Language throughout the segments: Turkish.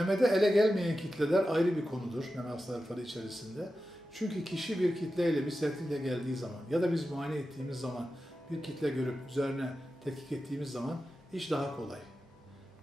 Memede ele gelmeyen kitleler ayrı bir konudur meme hastalıkları içerisinde. Çünkü kişi bir kitleyle, bir sertlikle geldiği zaman ya da biz muayene ettiğimiz zaman bir kitle görüp üzerine tetkik ettiğimiz zaman iş daha kolay.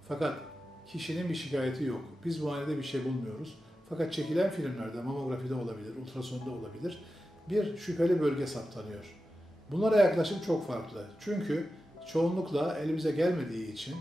Fakat kişinin bir şikayeti yok. Biz muayenede bir şey bulmuyoruz. Fakat çekilen filmlerde, mamografide olabilir, ultrasonda olabilir, bir şüpheli bölge saptanıyor. Bunlara yaklaşım çok farklı. Çünkü çoğunlukla elimize gelmediği için,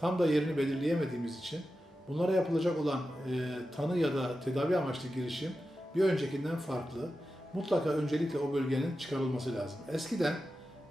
tam da yerini belirleyemediğimiz için bunlara yapılacak olan e, tanı ya da tedavi amaçlı girişim bir öncekinden farklı. Mutlaka öncelikle o bölgenin çıkarılması lazım. Eskiden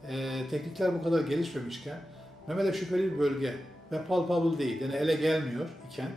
e, teknikler bu kadar gelişmemişken memede şüpheli bir bölge ve palpable değil, yani ele gelmiyor iken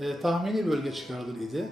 e, tahmini bölge çıkarılır idi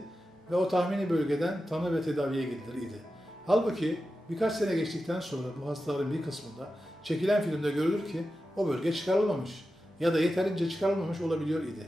ve o tahmini bölgeden tanı ve tedaviye gidilir idi. Halbuki birkaç sene geçtikten sonra bu hastaların bir kısmında çekilen filmde görülür ki o bölge çıkarılmamış ya da yeterince çıkarılmamış olabiliyor idi.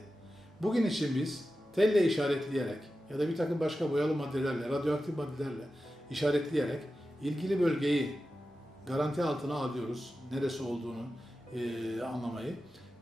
Bugün için biz telle işaretleyerek ya da bir takım başka boyalı maddelerle, radyoaktif maddelerle işaretleyerek ilgili bölgeyi garanti altına alıyoruz. Neresi olduğunu e, anlamayı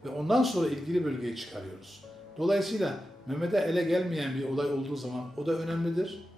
ve ondan sonra ilgili bölgeyi çıkarıyoruz. Dolayısıyla memede ele gelmeyen bir olay olduğu zaman o da önemlidir.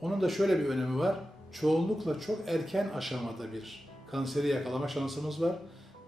Onun da şöyle bir önemi var. Çoğunlukla çok erken aşamada bir kanseri yakalama şansımız var.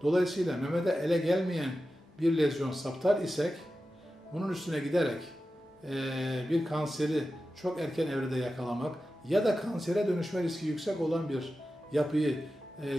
Dolayısıyla memede ele gelmeyen bir lezyon saptar isek bunun üstüne giderek bir kanseri çok erken evrede yakalamak ya da kansere dönüşme riski yüksek olan bir yapıyı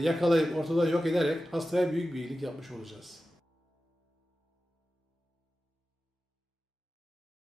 yakalayıp ortadan yok ederek hastaya büyük bir iyilik yapmış olacağız.